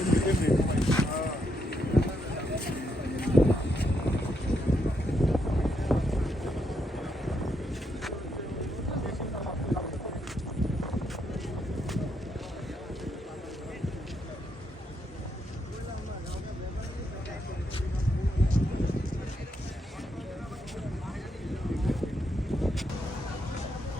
আমার কাছে এরকম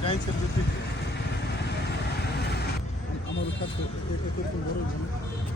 বড়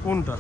কোনটা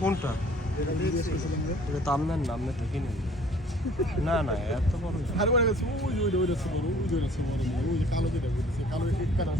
কোনটা এটা তো আপনার না আপনার তো কিনে না না এত বড় আরে বলে গেছে ওই ওই ওই যে বড় ওই ওই যে বড় ওই যে কালো যেটা কালো কালার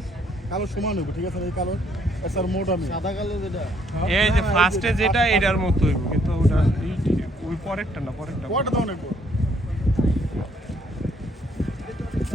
কালো সমান হবে ঠিক আছে এই কালো স্যার মোটা নেই সাদা কালো যেটা এই যে ফার্স্টে যেটা এটার মতো হইব কিন্তু ওটা ওই পরেরটা না পরেরটা ওটা তো অনেক বড় এটা বেশি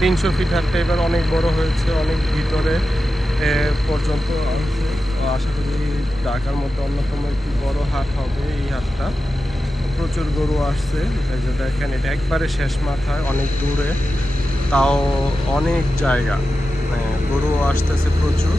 তিনশো ফিট হাটটা এবার অনেক বড় হয়েছে অনেক ভিতরে পর্যন্ত আছে। আশা করি ঢাকার মধ্যে অন্যতম একটি বড় হাট হবে এই হাটটা। প্রচুর গরু আসছে যে দেখেন, এটা একবারে শেষ মাথায়, অনেক দূরে, তাও অনেক জায়গা। মানে গরু আসতেছে প্রচুর।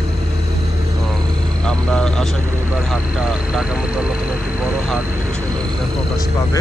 আমরা আশা করি এবার হাটটা ঢাকার মধ্যে অন্যতম একটি বড় হাট হিসেবে প্রকাশ পাবে।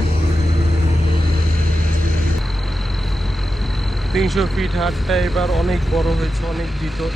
তিনশো ফিট হাটটা এবার অনেক বড় হয়েছে, অনেক ভিতর